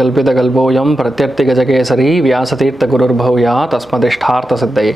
அத்திகல்பிதகல்போயம் பிரத்யர்த்திகஜகேசரி வியாசதீர்த்த குருர்பௌயா தஸ்மதிஷ்டார்த்த சித்தையே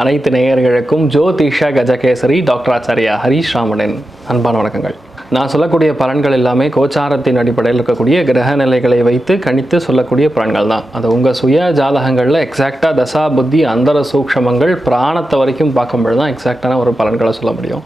அனைத்து நேயர்களுக்கும் ஜோதிஷ கஜகேசரி டாக்டர் ஆச்சாரியா ஹரீஷ் ராமனின் அன்பான வணக்கங்கள். நான் சொல்லக்கூடிய பலன்கள் எல்லாமே கோச்சாரத்தின் அடிப்படையில் இருக்கக்கூடிய கிரக நிலைகளை வைத்து கணித்து சொல்லக்கூடிய பலன்கள் தான். அது உங்கள் சுய ஜாதகங்களில் எக்ஸாக்டாக தசா புத்தி அந்தர சூக்ஷமங்கள் பிராணத்தை வரைக்கும் பார்க்கும்பொழுது தான் எக்ஸாக்டான ஒரு பலன்களை சொல்ல முடியும்.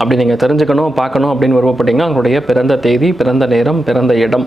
அப்படி நீங்கள் தெரிஞ்சுக்கணும் பார்க்கணும் அப்படின்னு விருப்பப்பட்டீங்கன்னா உங்களுடைய பிறந்த தேதி பிறந்த நேரம் பிறந்த இடம்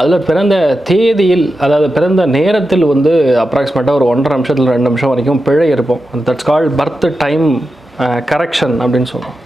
அதில் பிறந்த தேதியில் அதாவது பிறந்த நேரத்தில் வந்து அப்ராக்சிமேட்டாக ஒரு ஒன்றரை நிமிஷத்தில் ரெண்டு நிமிஷம் வரைக்கும் பிழை இருப்போம். That's call birth time correction அப்படின்னு சொல்லுவோம்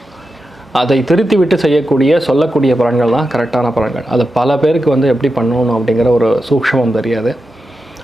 அதை திருத்தி விட்டு செய்யக்கூடிய சொல்லக்கூடிய பலன்கள் தான் கரெக்டான பலன்கள். அது பல பேருக்கு வந்து எப்படி பண்ணணும் அப்படிங்கிற ஒரு சூக்ஷமம் தெரியாது.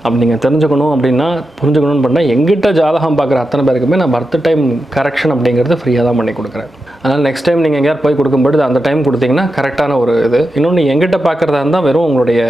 அப்படி நீங்கள் தெரிஞ்சுக்கணும் அப்படின்னா புரிஞ்சுக்கணும்னு பண்ணால் எங்கிட்ட ஜாதகம் பார்க்குற அத்தனை பேருக்குமே நான் பர்த் டைம் கரெக்ஷன் அப்படிங்கிறது ஃப்ரீயாக தான் பண்ணி கொடுக்குறேன். அதனால் நெக்ஸ்ட் டைம் நீங்கள் எங்கேயாவது போய் கொடுக்கும்போது அந்த டைம் கொடுத்தீங்கன்னா கரெக்டான ஒரு இது. இன்னொன்று எங்கிட்ட பார்க்குறதா இருந்தால் வெறும் உங்களுடைய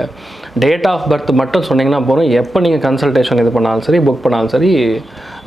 டேட் ஆஃப் பர்த் மட்டும் சொன்னீங்கன்னா போதும். எப்போ நீங்கள் கன்சல்டேஷன் இது பண்ணாலும் சரி புக் பண்ணாலும் சரி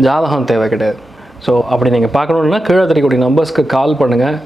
ஜாதகம் தேவை கிடையாது. ஸோ அப்படி நீங்கள் பார்க்கணுன்னா கீழே தெரியக்கூடிய நம்பர்ஸ்க்கு கால் பண்ணுங்கள்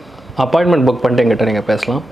அப்பாயின்மெண்ட் புக் பண்ணிட்டு எங்கிட்ட நீங்கள் பேசலாம்.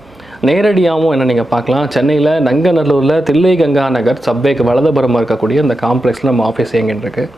நேரடியாகவும் என்ன நீங்கள் பார்க்கலாம். சென்னையில் நங்கநல்லூரில் தில்லை கங்கா நகர் சப்வேக்கு வலதுபுறமாக இருக்கக்கூடிய அந்த காம்ப்ளெக்ஸில் நம்ம ஆஃபீஸ் எங்கிட்டு இருக்குது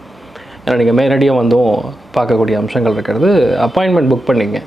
ஏன்னா நீங்கள் நேரடியாக வந்தும் பார்க்கக்கூடிய அம்சங்கள் இருக்கிறது. அப்பாயின்மெண்ட் புக் பண்ணிங்க.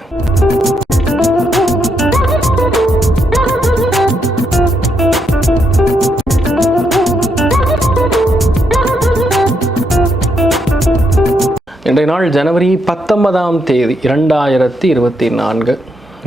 இன்றைய நாள் ஜனவரி பத்தொன்பதாம் தேதி இரண்டாயிரத்தி இருபத்தி நான்கு.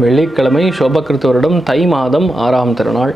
வெள்ளிக்கிழமை சோபகிருத்தோரிடம் தை மாதம் ஆறாம் திருநாள்.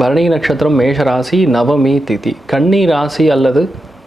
பரணி நட்சத்திரம் மேஷராசி நவமி திதி. கன்னி ராசி அல்லது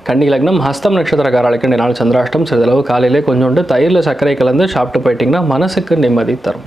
கன்னி லக்னம் ஹஸ்தம் நட்சத்திரக்காரர்களுக்கு இந்த நாள் சந்திராஷ்டம். சிறிதளவு காலையிலே கொஞ்சோண்டு தயிரில் சர்க்கரை கலந்து சாப்பிட்டு போயிட்டீங்கன்னா மனசுக்கு நிம்மதி தரும்.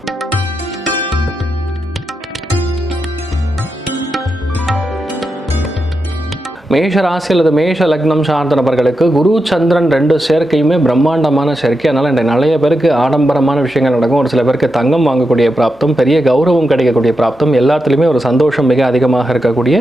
மேஷ ராசி அல்லது மேஷ லக்னம் சார்ந்த நபர்களுக்கு குரு சந்திரன் ரெண்டு சேர்க்கையுமே பிரம்மாண்டமான சேர்க்கை. அதனால் இந்த நிறைய பேருக்கு ஆடம்பரமான விஷயங்கள் நடக்கும். ஒரு சில பேருக்கு தங்கம் வாங்கக்கூடிய பிராப்தம் பெரிய கௌரவம் கிடைக்கக்கூடிய பிராப்தம் எல்லாத்துலேயுமே ஒரு சந்தோஷம் மிக அதிகமாக இருக்கக்கூடிய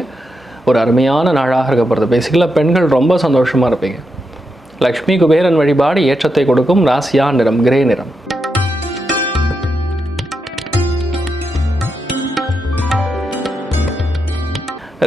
ஒரு அருமையான நாளாக இருக்கப்படுது பேசிக்கலாக பெண்கள் ரொம்ப சந்தோஷமாக இருப்பீங்க. லக்ஷ்மி குபேரன் வழிபாடு ஏற்றத்தை கொடுக்கும் ராசியா நிறம் கிரே நிறம்.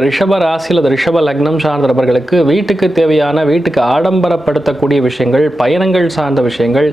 ரிஷப ராசி அல்லது ரிஷப லக்னம் சார்ந்த நபர்களுக்கு வீட்டுக்கு தேவையான வீட்டுக்கு ஆடம்பரப்படுத்தக்கூடிய விஷயங்கள் பயணங்கள் சார்ந்த விஷயங்கள்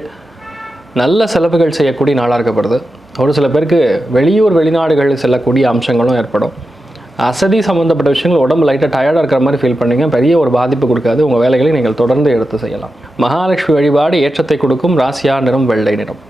நல்ல செலவுகள் செய்யக்கூடிய நாளாக இருக்கப்படுது ஒரு சில பேருக்கு வெளியூர் வெளிநாடுகள் செல்லக்கூடிய அம்சங்களும் ஏற்படும். அசதி சம்மந்தப்பட்ட விஷயங்கள் உடம்பு லைட்டாக டயர்டாக இருக்கிற மாதிரி ஃபீல் பண்ணீங்க பெரிய ஒரு பாதிப்பு கொடுக்காது. உங்கள் வேலைகளை நீங்கள் தொடர்ந்து எடுத்து செய்யலாம். மகாலட்சுமி வழிபாடு ஏற்றத்தை கொடுக்கும் ராசியா நிறம் வெள்ளை நிறம்.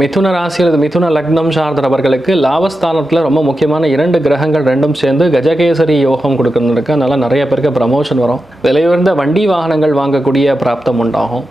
மிதுன ராசி அல்லது மிதுன லக்னம் சார்ந்தவர்களுக்கு லாபஸ்தானத்தில் ரொம்ப முக்கியமான இரண்டு கிரகங்கள் ரெண்டும் சேர்ந்து கஜகேசரி யோகம் கொடுக்கறதுக்கு அதனால் நிறைய பேருக்கு ப்ரமோஷன் வரும். விலையுயர்ந்த வண்டி வாகனங்கள் வாங்கக்கூடிய பிராப்தம் உண்டாகும்.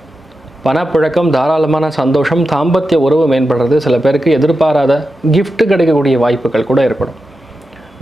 பணப்புழக்கம் தாராளமான சந்தோஷம் தாம்பத்திய உறவு மேம்படுறது சில பேருக்கு எதிர்பாராத கிஃப்ட் கிடைக்கக்கூடிய வாய்ப்புகள் கூட ஏற்படும்.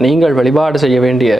நீங்கள் வழிபாடு செய்ய வேண்டிய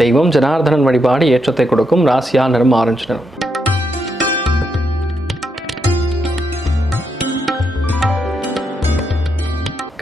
தெய்வம் ஜனார்தனன் வழிபாடு ஏற்றத்தை கொடுக்கும் ராசியா நிறம் ஆரஞ்சு நிறம்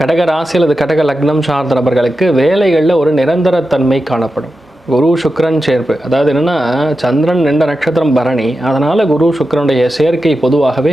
கடக ராசி அல்லது கடக லக்னம் சார்ந்த நபர்களுக்கு வேலைகளில் ஒரு நிரந்தரத்தன்மை காணப்படும். குரு சுக்ரன் சேர்ப்பு. அதாவது என்னென்னா சந்திரன் நின்ற நட்சத்திரம் பரணி. அதனால் குரு சுக்ரனுடைய சேர்க்கை பொதுவாகவே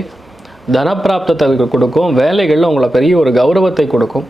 தனப்பிராப்தத்தை கொடுக்கும். வேலைகளில் உங்களை பெரிய ஒரு கௌரவத்தை கொடுக்கும்.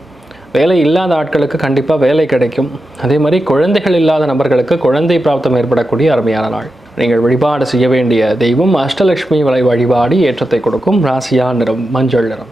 வேலை இல்லாத ஆட்களுக்கு கண்டிப்பாக வேலை கிடைக்கும். அதே மாதிரி குழந்தைகள் இல்லாத நபர்களுக்கு குழந்தை பிராப்தம் ஏற்படக்கூடிய அருமையான நாள். நீங்கள் வழிபாடு செய்ய வேண்டிய தெய்வம் அஷ்டலட்சுமி வலை வழிபாடு ஏற்றத்தை கொடுக்கும். ராசியா நிறம் மஞ்சள் நிறம்.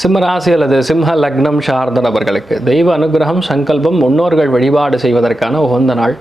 சிம்ம ராசி அல்லது சிம்ம லக்னம் சார்ந்த நபர்களுக்கு தெய்வ அனுகிரகம் சங்கல்பம் முன்னோர்கள் வழிபாடு செய்வதற்கான உகந்த நாள்.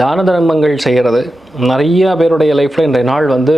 தான தர்மங்கள் செய்கிறது நிறையா பேருடைய லைஃப்பில் இன்றைய நாள் வந்து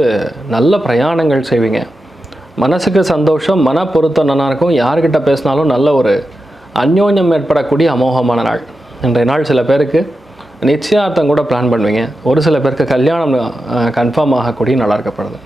நல்ல பிரயாணங்கள் செய்வீங்க. மனசுக்கு சந்தோஷம் மன பொருத்தம் நல்லா இருக்கும். யார்கிட்ட பேசினாலும் நல்ல ஒரு அந்யோன்யம் ஏற்படக்கூடிய அமோகமான நாள். இன்றைய நாள் சில பேருக்கு நிச்சயார்த்தம் கூட பிளான் பண்ணுவீங்க. ஒரு சில பேருக்கு கல்யாணம் கன்ஃபார்ம் ஆகக்கூடிய நல்லா இருக்கப்படுது.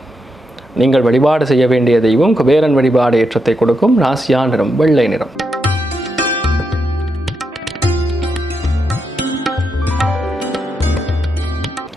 நீங்கள் வழிபாடு செய்ய வேண்டிய தெய்வம் குபேரன் வழிபாடு ஏற்றத்தை கொடுக்கும் ராசியா நிறம் வெள்ளை நிறம்.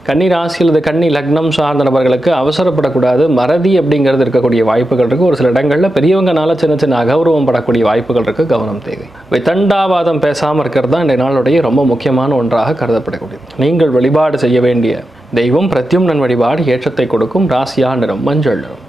கன்னி ராசி அல்லது கன்னி லக்னம் சார்ந்த நபர்களுக்கு அவசரப்படக்கூடாது மறதி அப்படிங்கிறது இருக்கக்கூடிய வாய்ப்புகள் இருக்குது ஒரு சில இடங்களில் பெரியவங்கனால சின்ன சின்ன அகௌரவம் படக்கூடிய வாய்ப்புகள் இருக்குது கவனம் தேவை. வித்தண்டாவாதம் பேசாமல் இருக்கிறது தான் இந்த நாளுடைய ரொம்ப முக்கியமான ஒன்றாக கருதப்படக்கூடியது. நீங்கள் வழிபாடு செய்ய வேண்டிய தெய்வம் பிரத்யும்னன் வழிபாடு ஏற்றத்தை கொடுக்கும் ராசியா நிறம் மஞ்சள் நிறம்.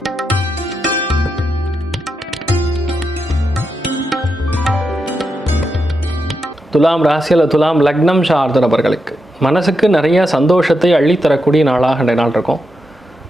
துலாம் ராசி அல்லது துலாம் லக்னம் சார்ந்த நபர்களுக்கு மனசுக்கு நிறைய சந்தோஷத்தை அள்ளித்தரக்கூடிய நாளாக இந்த நாள் இருக்கும்.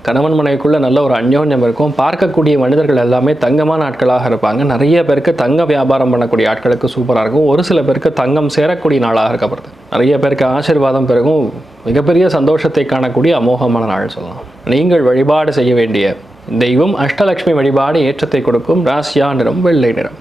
கணவன் மனைவிக்குள்ளே நல்ல ஒரு அந்யோன்யம் இருக்கும். பார்க்கக்கூடிய மனிதர்கள் எல்லாமே தங்கமான ஆட்களாக இருப்பாங்க. நிறைய பேருக்கு தங்க வியாபாரம் பண்ணக்கூடிய ஆட்களுக்கு சூப்பராக இருக்கும். ஒரு சில பேருக்கு தங்கம் சேரக்கூடிய நாளாக இருக்கப்படுது. நிறைய பேருக்கு ஆசீர்வாதம் பிறகும் மிகப்பெரிய சந்தோஷத்தை காணக்கூடிய அமோகமான நாள் சொல்லலாம். நீங்கள் வழிபாடு செய்ய வேண்டிய தெய்வம் அஷ்டலட்சுமி வழிபாடு ஏற்றத்தை கொடுக்கும். ராசியா நிறம் வெள்ளை நிறம்.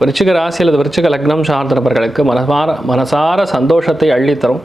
விருச்சிக ராசி அல்லது விருச்சிக லக்னம் சார்ந்த நபர்களுக்கு மனசார மனசார சந்தோஷத்தை அள்ளித்தரும்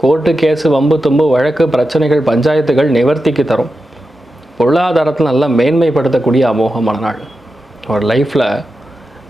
கோர்ட்டு கேஸு வம்பு தும்பு வழக்கு பிரச்சனைகள் பஞ்சாயத்துகள் நிவர்த்திக்கு தரும். பொருளாதாரத்தில் நல்லா மேன்மைப்படுத்தக்கூடிய அமோகமான நாள். ஒரு லைஃப்பில்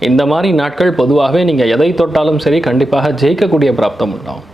இந்த மாதிரி நாட்கள் பொதுவாகவே நீங்கள் எதை தொட்டாலும் சரி கண்டிப்பாக ஜெயிக்கக்கூடிய பிராப்தம் உண்டாகும்.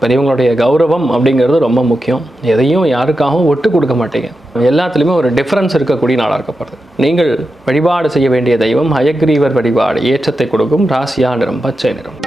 பெரியவங்களுடைய கௌரவம் அப்படிங்கிறது ரொம்ப முக்கியம். எதையும் யாருக்காகவும் ஒட்டு கொடுக்க மாட்டீங்க. எல்லாத்துலேயுமே ஒரு டிஃப்ரென்ஸ் இருக்கக்கூடிய நாளாக இருக்கப்படுது. நீங்கள் வழிபாடு செய்ய வேண்டிய தெய்வம் ஹயக்ரீவர் வழிபாடு ஏற்றத்தை கொடுக்கும் ராசியா நிறம் பச்சை நிறம்.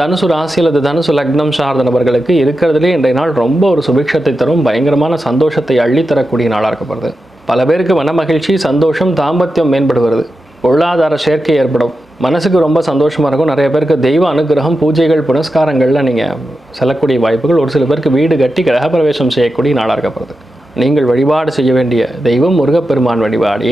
தனுசு ராசி அல்லது தனுசு லக்னம் சார்ந்த நபர்களுக்கு இருக்கிறதுலே இன்றைய நாள் ரொம்ப ஒரு சுபிக்ஷத்தை தரும் பயங்கரமான சந்தோஷத்தை அள்ளித்தரக்கூடிய நாளாக இருக்கப்படுது. பல பேருக்கு மன மகிழ்ச்சி சந்தோஷம் தாம்பத்தியம் மேம்படுவது பொருளாதார சேர்க்கை ஏற்படும். மனசுக்கு ரொம்ப சந்தோஷமாக இருக்கும். நிறைய பேருக்கு தெய்வ அனுகிரகம் பூஜைகள் புனஸ்காரங்களில் நீங்கள் செல்லக்கூடிய வாய்ப்புகள் ஒரு சில பேருக்கு வீடு கட்டி கிரகப்பிரவேசம் செய்யக்கூடிய நாளாக இருக்கப்படுது நீங்கள் வழிபாடு செய்ய வேண்டிய தெய்வம் முருகப்பெருமான் வழிபாடு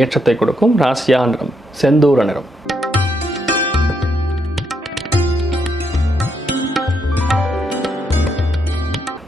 ஏற்றத்தை கொடுக்கும். ராசியா நிறம் செந்தூர நிறம்.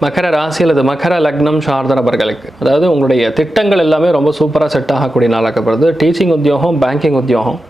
மகர ராசி அல்லது மகர லக்னம் சார்ந்த நபர்களுக்கு அதாவது உங்களுடைய திட்டங்கள் எல்லாமே ரொம்ப சூப்பராக செட் ஆகக்கூடிய நாளாக்கப்படுது. டீச்சிங் உத்தியோகம் பேங்கிங் உத்தியோகம்.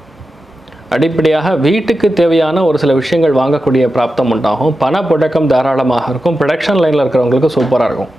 அடிப்படையாக வீட்டுக்கு தேவையான ஒரு சில விஷயங்கள் வாங்கக்கூடிய பிராப்தம் உண்டாகும். பணப்புழக்கம் தாராளமாக இருக்கும். ப்ரொடக்ஷன் லைனில் இருக்கிறவங்களுக்கு சூப்பராக இருக்கும்.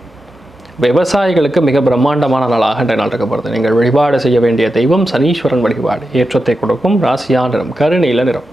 விவசாயிகளுக்கு மிக பிரம்மாண்டமான நாளாக இன்றைய நாள் இருக்கப்படுது. நீங்கள் வழிபாடு செய்ய வேண்டிய தெய்வம் சனீஸ்வரன் வழிபாடு. ஏற்றத்தை கொடுக்கும். ராசியான நிறம். கருநீல நிறம்.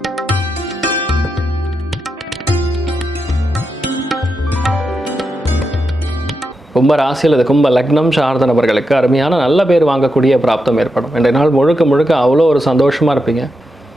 கும்ப ராசி அல்லது கும்ப லக்னம் சார்ந்த நபர்களுக்கு அருமையான நல்ல பேர் வாங்கக்கூடிய பிராப்தம் ஏற்படும். இன்றைய நாள் முழுக்க முழுக்க அவ்வளோ ஒரு சந்தோஷமாக இருப்பீங்க.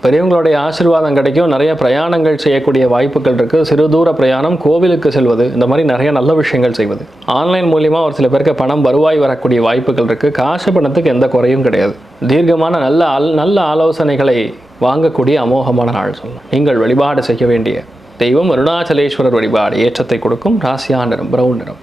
பெரியவங்களுடைய ஆசீர்வாதம் கிடைக்கும். நிறைய பிரயாணங்கள் செய்யக்கூடிய வாய்ப்புகள் இருக்குது சிறு தூர பிரயாணம் கோவிலுக்கு செல்வது இந்த மாதிரி நிறைய நல்ல விஷயங்கள் செய்வது. ஆன்லைன் மூலியமாக ஒரு சில பேருக்கு பணம் வருவாய் வரக்கூடிய வாய்ப்புகள் இருக்குது காசு பணத்துக்கு எந்த குறையும் கிடையாது. தீர்க்கமான நல்ல ஆல் நல்ல ஆலோசனைகளை வாங்கக்கூடிய அமோகமான நாள் சொல்லலாம். நீங்கள் வழிபாடு செய்ய வேண்டிய தெய்வம் அருணாச்சலேஸ்வரர் வழிபாடு ஏற்றத்தை கொடுக்கும். ராசியா நிறம் பிரவுன் நிறம்.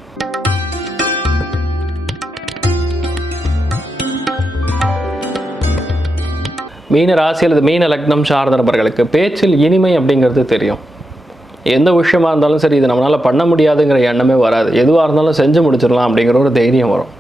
மீன ராசி அல்லது மீன லக்னம் சார்ந்த நபர்களுக்கு பேச்சில் இனிமை அப்படிங்கிறது தெரியும். எந்த விஷயமா இருந்தாலும் சரி இது நம்மளால் பண்ண முடியாதுங்கிற எண்ணமே வராது. எதுவாக இருந்தாலும் செஞ்சு முடிச்சிடலாம் அப்படிங்கிற ஒரு தைரியம் வரும்.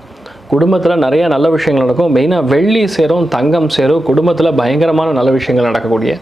குடும்பத்தில் நிறைய நல்ல விஷயங்கள் நடக்கும். மெயினாக வெள்ளி சேரும் தங்கம் சேரும். குடும்பத்தில் பயங்கரமான நல்ல விஷயங்கள் நடக்கக்கூடிய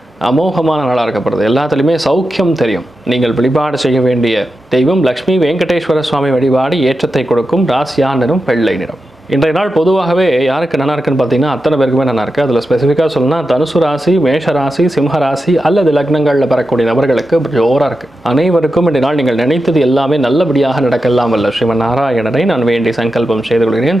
அமோகமான நாளாக இருக்கப்படுது எல்லாத்துலேயுமே சௌக்கியம் தெரியும். நீங்கள் வழிபாடு செய்ய வேண்டிய தெய்வம் லக்ஷ்மி வெங்கடேஸ்வர சுவாமி வழிபாடு ஏற்றத்தை கொடுக்கும். ராசியா நிறம் வெள்ளை நிறம். இன்றைய நாள் பொதுவாகவே யாருக்கு நல்லா இருக்குன்னு பார்த்தீங்கன்னா அத்தனை பேருக்குமே நல்லா இருக்குது அதில் ஸ்பெசிஃபிக்காக சொல்லணும்னா தனுசு ராசி மேஷ ராசி சிம்ம ராசி அல்லது லக்னங்களில் பெறக்கூடிய நபர்களுக்கு ஜோராக இருக்குது அனைவருக்கும் இன்றைய நாள் நீங்கள் நினைத்தது எல்லாமே நல்லபடியாக நடக்கலாம் அல்ல. ஸ்ரீமன் நாராயணனை நான் வேண்டி சங்கல்பம் செய்து கொள்கிறேன்.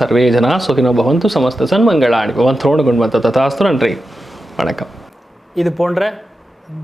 சர்வேஜனா சுகினோ பவந்து சமஸ்த சன்மங்களாணி பவன். துரோணு குண்மத்த ததாஸ்து. நன்றி. வணக்கம். இது போன்ற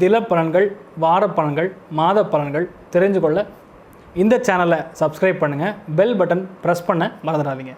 தில பலன்கள் வார பலன்கள் மாத பலன்கள் தெரிஞ்சு கொள்ள இந்த சேனலை சப்ஸ்கிரைப் பண்ணுங்கள் பெல் பட்டன் ப்ரெஸ் பண்ண மறந்துடாதீங்க.